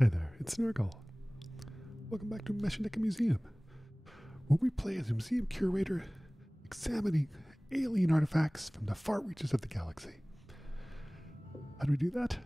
Hi there, it's Snorgle. Welcome back to Machinika Museum, where we play as a museum curator examining alien artifacts from the far reaches of the galaxy. How do we do that?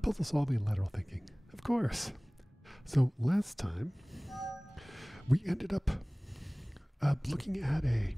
Puzzle solving and lateral thinking, of course. So last time, we ended up uh, looking at a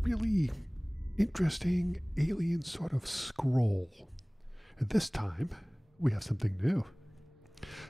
really interesting alien sort of scroll. And this time, we have something new.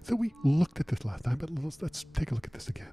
So we looked at this last time, but let's, let's take a look at this again.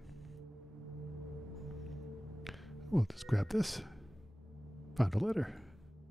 We'll just grab this. Found a letter.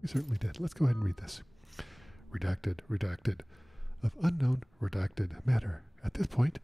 We certainly did. Let's go ahead and read this. Redacted, redacted, of unknown redacted matter. At this point,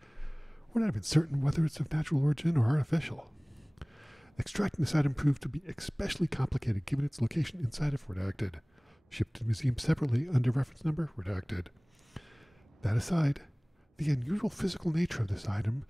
we're not even certain whether it's of natural origin or artificial. Extracting this item proved to be especially complicated given its location inside of redacted. Shipped to museum separately under reference number redacted. That aside, the unusual physical nature of this item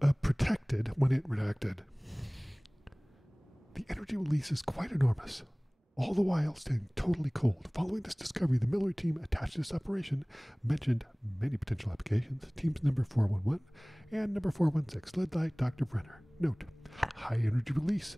uh, protected when it redacted. The energy release is quite enormous, all the while staying totally cold. Following this discovery, the Miller team attached to this operation mentioned many potential applications. Teams number 411 and number 416, led by Dr. Brenner. Note, high energy release,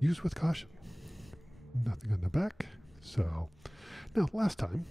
use with caution. Nothing on the back. So, now last time,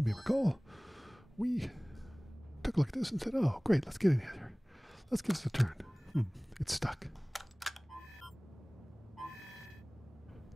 you may recall, we took a look at this and said, oh, great, let's get in here. Let's give this a turn. Hmm, it's stuck.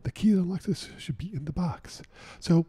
The key to unlock this should be in the box. So,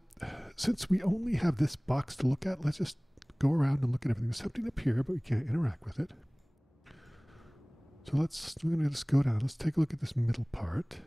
since we only have this box to look at, let's just go around and look at everything. There's something up here, but we can't interact with it. So let's, we're going to just go down. Let's take a look at this middle part.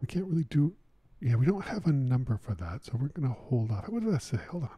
We can't really do, yeah, we don't have a number for that, so we're going to hold off. What did that say? Hold on.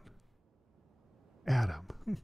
Adam.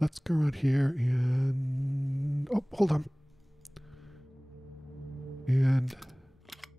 Let's go around here and, oh, hold on and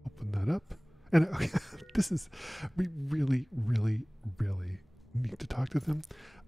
open that up. And okay, this is, we really, really, really need to talk to them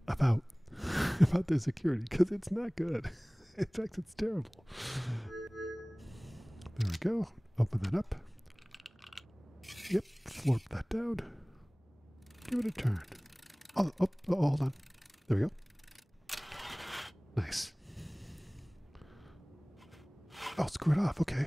about about their security because it's not good. In fact, it's terrible. There we go. Open that up. Yep, flop that down. Give it a turn. Oh, oh, oh, hold on. There we go. Nice. Oh, screw it off. Okay.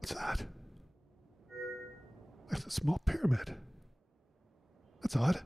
What's that? That's a small pyramid. That's odd.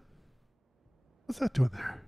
What's that doing there?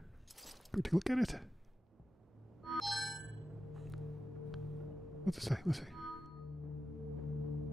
Can we take a look at it? What's it say? Let's see.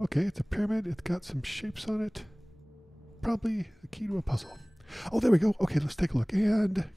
Okay, it's a pyramid. It's got some shapes on it. Probably a key to a puzzle. Oh, there we go. Okay, let's take a look. And,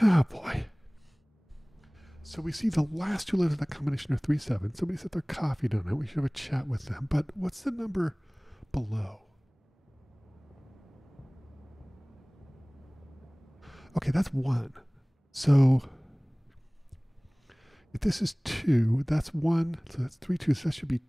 oh boy. So we see the last two letters of that combination are 3 7. Somebody said they're coffee on it. We should have a chat with them. But what's the number below? Okay, that's 1. So if this is 2, that's 1. So that's 3 2. So that should be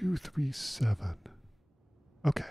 2 3 7. Okay,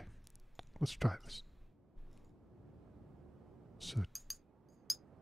let's try this. So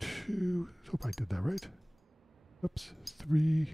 2. Hope I did that right. Oops, three,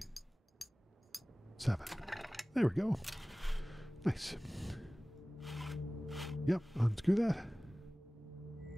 seven. There we go. Nice. Yep, unscrew that.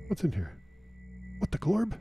What's in here? What, the glorb?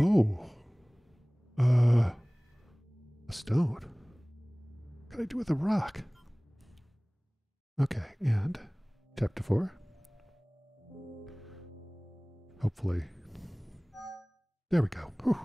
Oh. Uh, a stone. Can I do with a rock? Okay, and chapter four. Hopefully. There we go. Whew.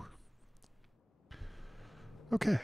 Okay.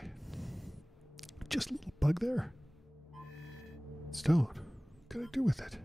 Just a little bug there. Stone. What can I do with it?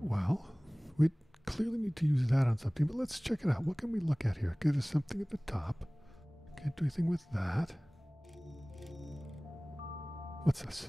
Well, we clearly need to use that on something, but let's check it out. What can we look at here? Okay, there's something at the top. Can't do anything with that. What's this?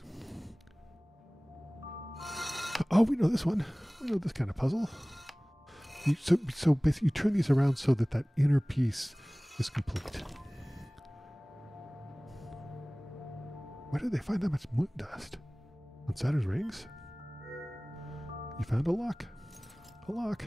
Oh, we know this one. We know this kind of puzzle. You, so, so basically, you turn these around so that that inner piece is complete. Where did they find that much moon dust? On Saturn's rings? You found a lock. A lock.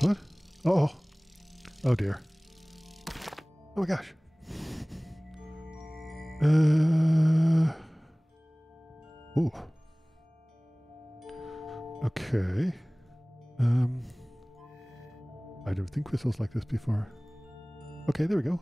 What? oh. Oh dear. Oh my gosh. Uh. Oh. Okay. Um, I don't think whistles like this before. Okay, there we go.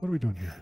What are we doing here?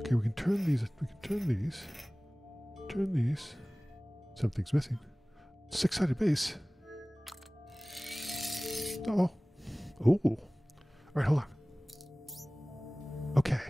Okay, we can turn these. We can turn these. Turn these. Something's missing. Six-sided base. Oh. Oh. All right, hold on. Okay.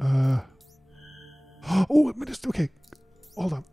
Uh. Oh, it missed. Okay. Hold on.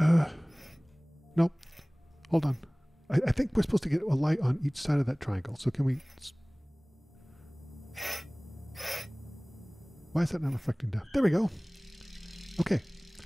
Uh. Nope. Hold on. I, I think we're supposed to get a light on each side of that triangle. So can we? Why is that not reflecting down? There we go. Okay.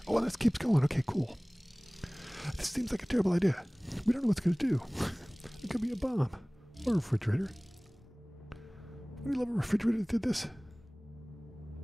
Oh, and this keeps going. Okay, cool. This seems like a terrible idea. We don't know what's going to do. It could be a bomb or a refrigerator. Would you love a refrigerator that did this?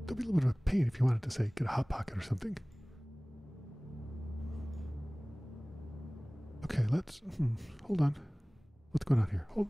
There'd be a little bit of a pain if you wanted to say get a hot pocket or something. Okay, let's hmm, hold on. What's going on here? Hold.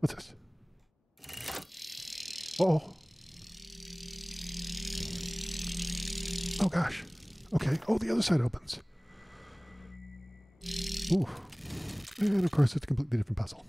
What's this? Oh. Oh gosh. Okay. Oh, the other side opens. Ooh. And of course, it's a completely different puzzle.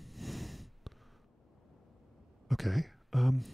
Okay. Um.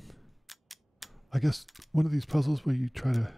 I guess one of these puzzles where you try to.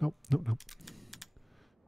Nope. Nope. Nope.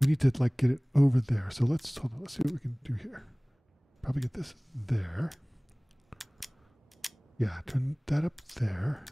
We need to like get it over there. So let's hold on. Let's see what we can do here. Probably get this there. Yeah, turn that up there.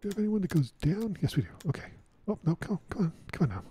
Do we have anyone that goes down? Yes, we do. Okay. Oh, no, come, on, come on. Come on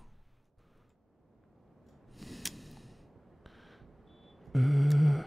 now. Uh,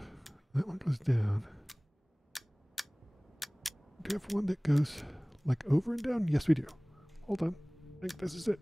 that one goes down. Do we have one that goes like over and down? Yes, we do. Hold on. I think this is it.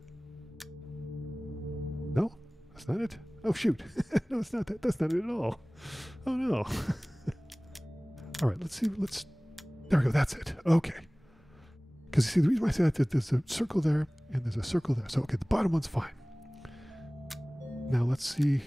No, that's not it. Oh, shoot. no, it's not that. That's not it at all. Oh, no. all right, let's see. Let's. There we go. That's it. Okay. Because you see, the reason I say that, that there's a circle there and there's a circle there. So, okay, the bottom one's fine. Now, let's see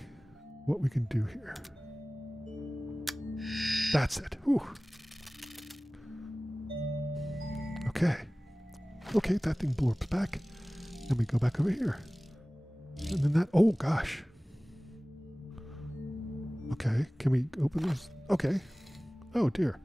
what we can do here. That's it. Whew. Okay. Okay, that thing blorps back. Then we go back over here. And then that, oh gosh. Okay, can we open this? Okay. Oh dear.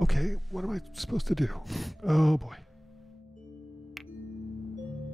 Okay, what am I supposed to do? Oh boy.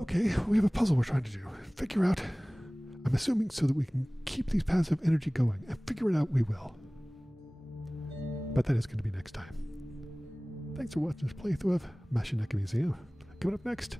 Okay, we have a puzzle we're trying to do. Figure out, I'm assuming so that we can keep these paths of energy going, and figure it out we will. But that is going to be next time. Thanks for watching this playthrough of Machinika Museum. Coming up next,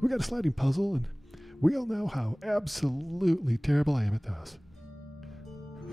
we got a sliding puzzle, and we all know how absolutely terrible I am at those.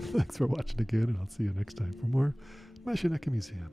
Thanks for watching again, and I'll see you next time for more Machinika Museum.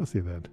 I'll see you then.